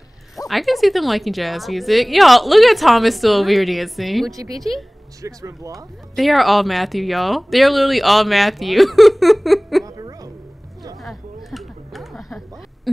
I can see them liking jazz music. Y'all, look at Thomas still over here dancing. Moochie Peachy? Chicks from Bluff? They are all Matthew, y'all. They are literally all Matthew.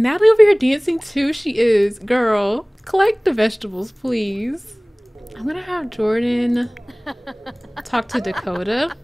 Natalie over here dancing too. She is. Girl, collect the vegetables, please. I'm gonna have Jordyn talk to Dakota.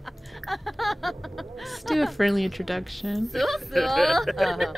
Let's do a friendly introduction. Uh-huh.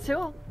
So.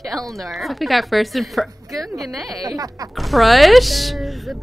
Chelner. What we got first impre- Gungane. crush?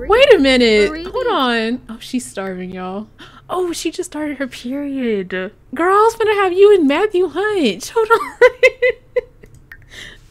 Wait a minute. Hold on. Oh, she's starving, y'all. Oh, she just started her period. Girl, I was gonna have you and Matthew hunch. Hold on.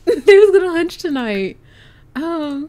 they was gonna hunch tonight. Um,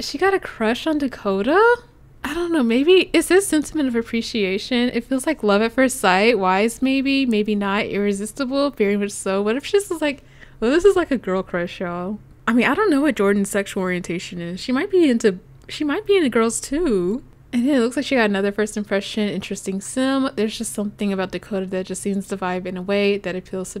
she got a crush on Dakota. I don't know. Maybe is this sentiment of appreciation? It feels like love at first sight. Wise, maybe, maybe not. Irresistible, very much so. What if she's just like, well, this is like a girl crush, y'all. I mean, I don't know what Jordyn's sexual orientation is. She might be into, she might be into girls too. And then it looks like she got another first impression, interesting sim. There's just something about Dakota that just seems to vibe in a way that appeals to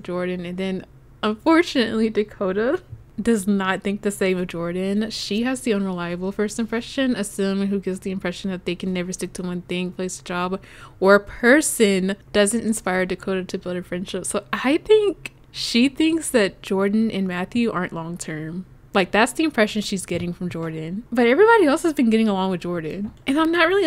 Jordyn. And then, unfortunately, Dakota does not think the same of Jordyn. She has the unreliable first impression, a sim who gives the impression that they can never stick to one thing, place, job, or person doesn't inspire Dakota to build a friendship. So I think she thinks that Jordyn and Matthew aren't long term. Like that's the impression she's getting from Jordyn. But everybody else has been getting along with Jordyn. And I'm not really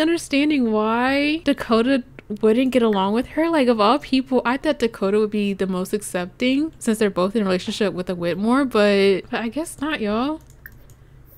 understanding why Dakota wouldn't get along with her. Like of all people, I thought Dakota would be the most accepting since they're both in a relationship with a Whitmore, but, but I guess not, y'all.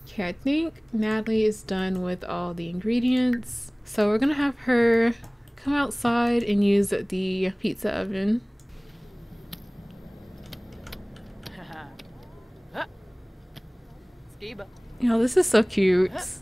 Okay, I think Natalie is done with all the ingredients. So we're gonna have her come outside and use the pizza oven. Skiba. You know, this is so cute.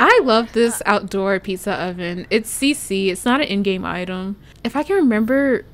I love this outdoor pizza oven. It's CC. It's not an in-game item. If I can remember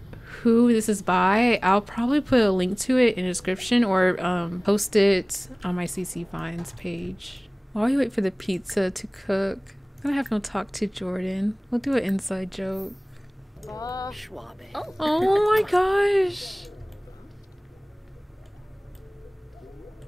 who this is by, I'll probably put a link to it in the description or um, post it on my CC finds page. While we wait for the pizza to cook, I'm gonna have him talk to Jordyn. We'll do an inside joke. Schwabe. Oh my gosh.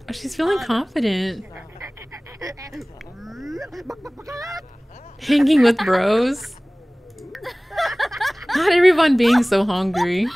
Oh, she's feeling confident. Hanging with bros. Not everyone being so hungry.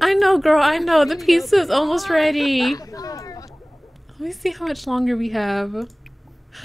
I know, girl, I know. The pizza is almost ready. Let me see how much longer we have.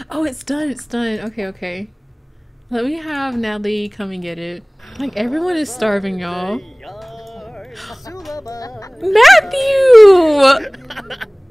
Oh, it's done. It's done. Okay, okay. Let me have Natalie come and get it. Like, everyone is starving, y'all. Matthew!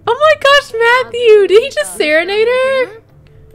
Oh my gosh, Matthew! Did he just serenade her?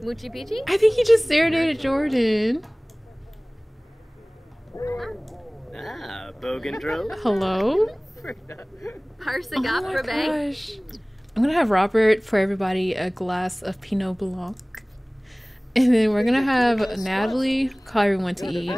Moochie Peachy? I think he just serenaded Jordyn. Ah, Bogandro. Hello? Oh my gosh. I'm gonna have Robert for everybody a glass of Pinot Blanc. And then we're gonna have Natalie call everyone to eat.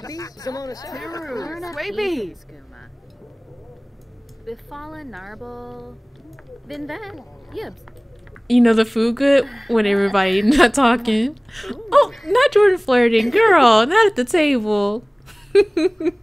Swaby. Skooma. Bifala Narble. Vinvan. Yibs. You know the food good when everybody not talking. Oh, not Jordyn flirting, girl, not at the table.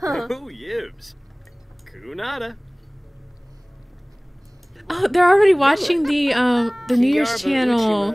Oh. Oh, yibs. Kunada. Oh, they're already watching the um the New Year's channel.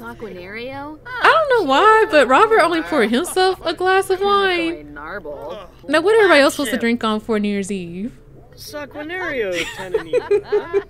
Aquanario? I don't know why, but Robert only poured himself a glass of wine. Now, what are everybody else supposed to drink on for New Year's Eve? Saquinario,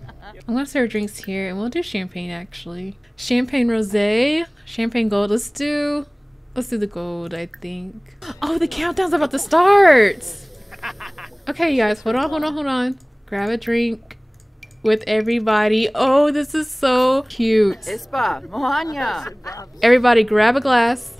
I'm gonna serve drinks here, and we'll do champagne actually. Champagne rosé, champagne gold. Let's do, let's do the gold. I think. Oh, the countdown's about to start. Okay, you guys, hold on, hold on, hold on. Grab a drink with everybody. Oh, this is so cute. Ispa. Mohanya. Everybody, grab a glass.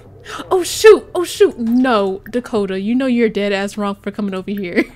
Oh shoot! Oh shoot! No, Dakota, you know you're dead ass wrong for coming over here.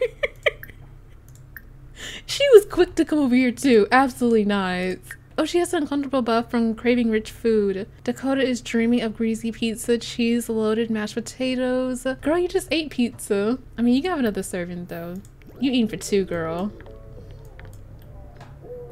she was quick to come over here too. Absolutely not. Oh, she has an uncomfortable buff from craving rich food. Dakota is dreaming of greasy pizza, cheese, loaded mashed potatoes. Girl, you just ate pizza. I mean, you can have another serving though. You eating for two, girl.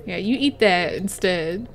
Yeah, you eat that instead.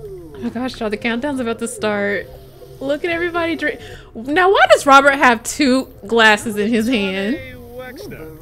Oh my gosh, y'all, the countdown's about to start. Look at everybody drink. Now, why does Robert have two glasses in his hand?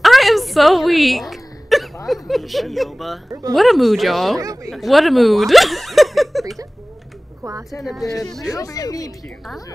I am so weak. What a mood, y'all. What a mood. Rita? Quata.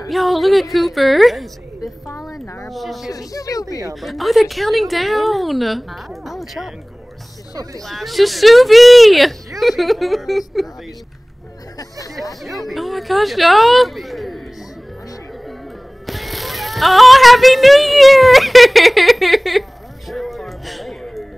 y'all, look at Cooper. Benzie. Bifala Narba. Oh, they're counting down. Shushubi. oh my gosh, y'all. Oh, Happy New Year.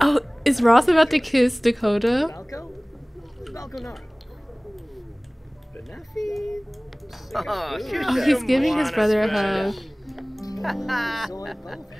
oh, is Ross about to kiss Dakota? Balco? Balco not. Benefi? Oh, he's giving his brother a hug.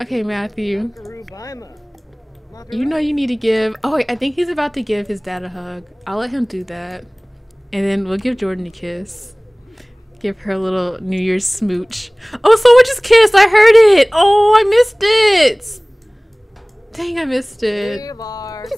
Okay, Matthew. You know you need to give. Oh, wait, I think he's about to give his dad a hug. I'll let him do that. And then we'll give Jordyn a kiss. Give her a little New Year's smooch. Oh, someone just kissed. I heard it. Oh, I missed it. Dang, I missed it.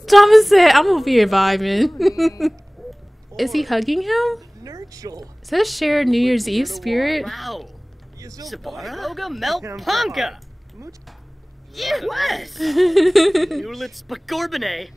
Thomas said, I'm over here vibing. Is he hugging him? Is that a shared New Year's Eve spirit? Wow. Sabara? Oga Melpanka. Yes. Nulitz Pagorbane.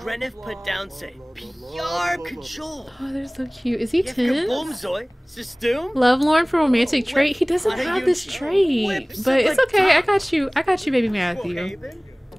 Grenif Padownse. Pyar Kajol. Oh, they're so cute. Is he Yevka 10? Bomzoy. Sistum. Love Lauren for romantic trait. He doesn't have this trait, but it's okay. I got you. I got you, baby Matthew.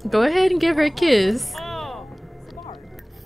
Go ahead and give her a kiss.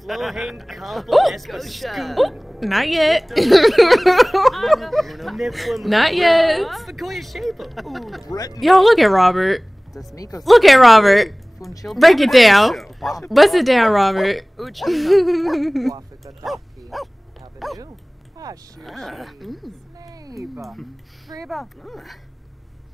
Flohain Kampo Oh. Escosha. Oh, not yet. Not yet. Y'all look at Robert. Look at Robert. Break it down. Bust it down, Robert.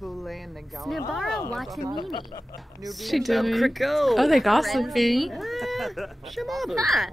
Nubara Watamini. She doing? Oh, they gossiping. Ah,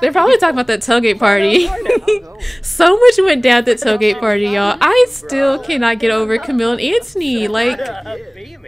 They're probably talking about that tailgate party. so much went down at the tailgate party, y'all. I still cannot get over Camille and Anthony. Like,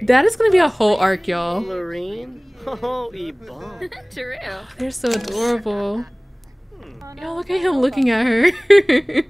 that is gonna be a whole arc, y'all. Lorene. Oh, Ebon. true. They're so adorable. Y'all look at him looking at her.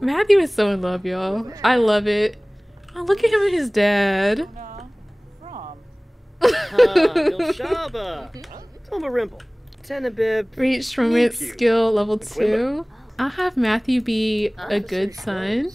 Matthew is so in love, y'all. I love it. Oh, look at him and his dad. Shaba. Toma Rimple. Tenabib. Reached romance skill level two. I'll have Matthew be a good son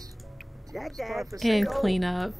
and clean up.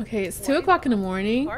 Okay, it's two o'clock in the morning.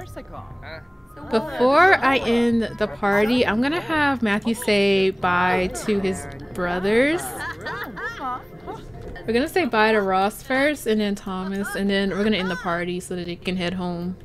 Before I end the party, I'm gonna have Matthew say bye to his brothers. We're gonna say bye to Ross first, and then Thomas, and then we're gonna end the party so that they can head home.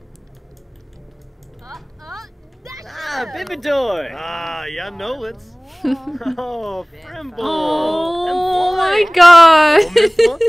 Ah, Bibidoy. Ah, yeah, know it. Oh, Frimble. Oh my god!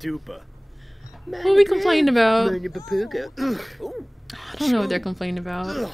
Dupa. what are we complaining about? Manya Papuga. Ooh. I don't know what they're complaining about.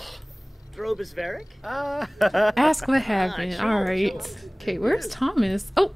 Drobus Varick. Ah. Ask what happened. Ah, Alright. Okay, where's Thomas? Oh,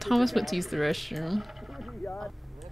Thomas went to use the restroom.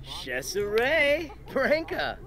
Cesare. Branka.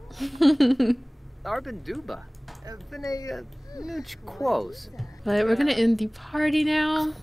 Arbin Duba. Uh, Vine uh, Nuch Quos. But we're gonna end the party now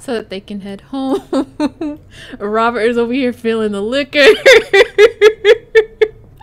so that they can head home. Robert is over here feeling the liquor.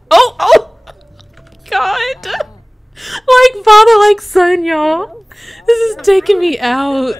oh, oh, God. Like father, like son, y'all. This is taking me out.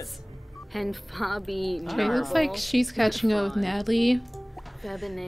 And Fabi. Okay, looks like she's catching up with Natalie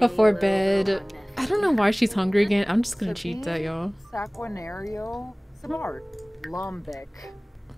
before bed. I don't know why she's hungry again. I'm just gonna cheat that, y'all. Saquinario. Samart. Lumbic.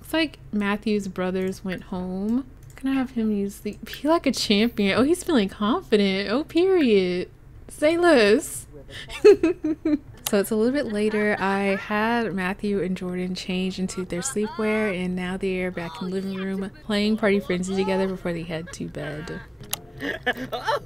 Looks like Matthew's brothers went home. Gonna have him use the be like a champion. Oh, he's feeling confident. Oh, period. Say less. so it's a little bit later. I had Matthew and Jordyn change into their sleepwear, and now they're back in the living room playing Party Frenzy together before they head to bed.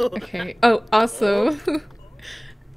Okay. Oh, also.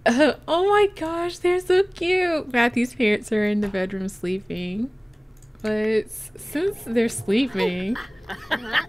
Uh, oh my gosh, they're so cute. Matthew's parents are in the bedroom sleeping. But since they're sleeping, I'm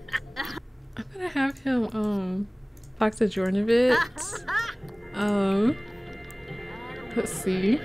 gonna have him um talk to Jordyn a bit. Um, let's see.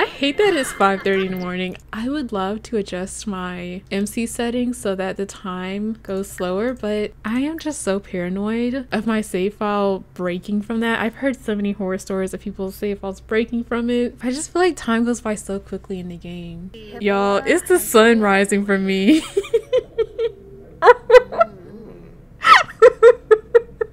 I hate that it's 5.30 in the morning. I would love to adjust my MC settings so that the time goes slower, but I am just so paranoid of my save file breaking from that. I've heard so many horror stories of people's save files breaking from it. I just feel like time goes by so quickly in the game. Y'all, it's the sun rising for me.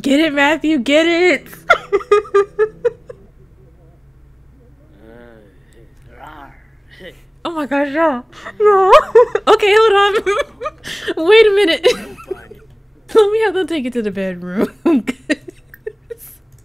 get it, Matthew, get it! Oh my gosh, y'all. Okay, hold on. Wait a minute. Let me have them take it to the bedroom.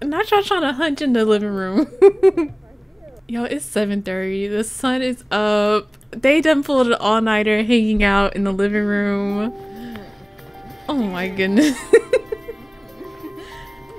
Not y'all trying to hunch in the living room. y'all, it's 7.30. The sun is up. They done pulled an all-nighter hanging out in the living room. Oh my goodness.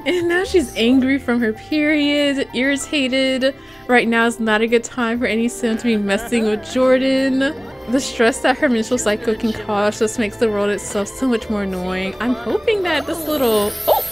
And now she's angry from her period, irritated. Right now is not a good time for any sim to be messing with Jordyn. The stress that her menstrual cycle can cause just makes the world itself so much more annoying. I'm hoping that this little oh,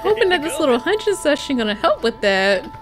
hoping that this little hunching session gonna help with that.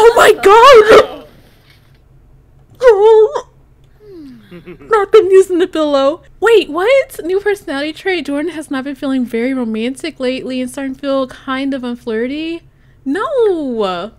Oh my god! Oh. not them using the pillow. Wait, what? New personality trait. Jordyn has not been feeling very romantic lately and starting to feel kind of unflirty. No.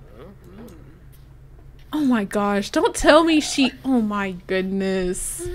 Oh my gosh. Don't tell me she. Oh my goodness.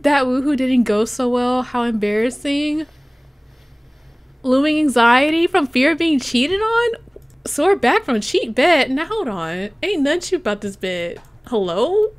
That woohoo didn't go so well. How embarrassing. Looming anxiety from fear of being cheated on? So we're back from cheat bed. Now hold on. Ain't nothing cheap about this bed. Hello?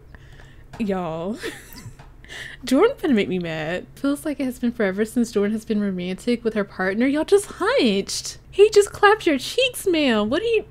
Y'all. Jordyn gonna make me mad. Feels like it has been forever since Jordyn has been romantic with her partner. Y'all just hunched. He just clapped your cheeks, ma'am. What are you?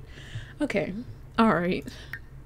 Okay. All right.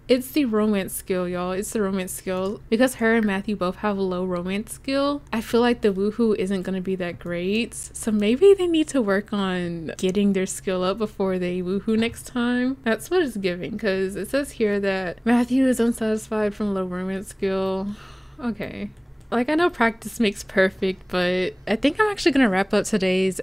It's the romance skill, y'all. It's the romance skill. Because her and Matthew both have low romance skill, I feel like the woohoo isn't going to be that great. So maybe they need to work on getting their skill up before they woohoo next time. That's what it's giving. Because it says here that Matthew is unsatisfied from low romance skill. Okay like I know practice makes perfect, but I think I'm actually gonna wrap up today's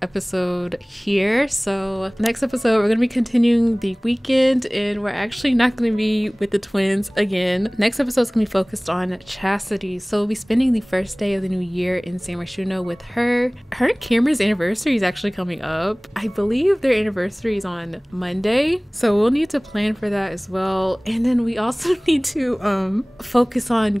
episode here. So next episode we're gonna be continuing the weekend and we're actually not gonna be with the twins again. Next episode is gonna be focused on Chastity. So we'll be spending the first day of the new year in San Myshuno with her. Her and Cameron's anniversary is actually coming up. I believe their anniversary is on Monday. So we'll need to plan for that as well. And then we also need to um focus on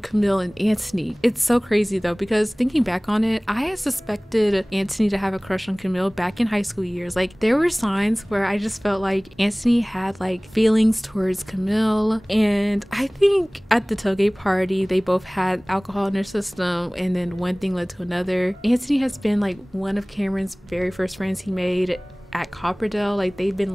Camille and Anthony. It's so crazy crazy though because thinking back on it, I had suspected Anthony to have a crush on Camille back in high school years. Like there were signs where I just felt like Anthony had like feelings towards Camille, and I think at the tailgate party they both had alcohol in their system, and then one thing led to another. Anthony has been like one of Cameron's very first friends he made at Copperdale. Like they've been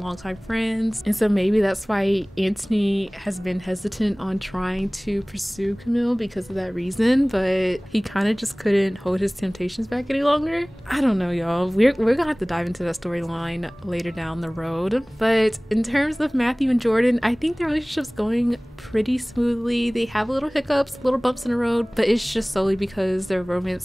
longtime friends. And so maybe that's why Anthony has been hesitant on trying to pursue Camille because of that reason. But he kind of just couldn't hold his temptations back any longer. I don't know, y'all. We're, we're gonna have to dive into that storyline later down the road. But in terms of Matthew and Jordyn, I think their relationship's going pretty smoothly. They have little hiccups, little bumps in the road, but it's just solely because their romance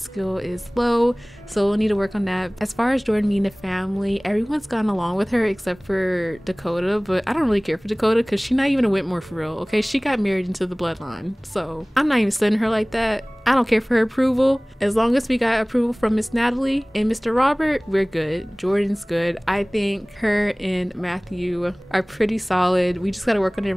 skill is low. So we'll need to work on that. As far as Jordyn being a family, everyone's gotten along with her except for Dakota, but I don't really care for Dakota because she's not even a Whitmore for real. Okay, she got married into the bloodline. So I'm not even sending her like that. I don't care for her approval. As long as we got approval from Miss Natalie and Mr. Robert, we're good. Jordyn's good. I think her and Matthew are pretty solid. We just gotta work on their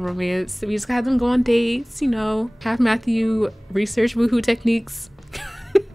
romance. We just gotta have them go on dates, you know, have Matthew research woohoo techniques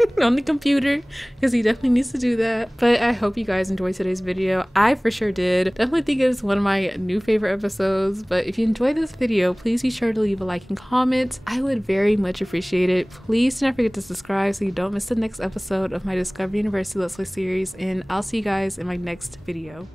on the computer because he definitely needs to do that. But I hope you guys enjoyed today's video. I for sure did. Definitely think it is one of my new favorite episodes. But if you enjoyed this video, please be sure to leave a like and comment. I would very much appreciate it. Please do not forget to subscribe so you don't miss the next episode of my Discover University Let's Play series. And I'll see you guys in my next video.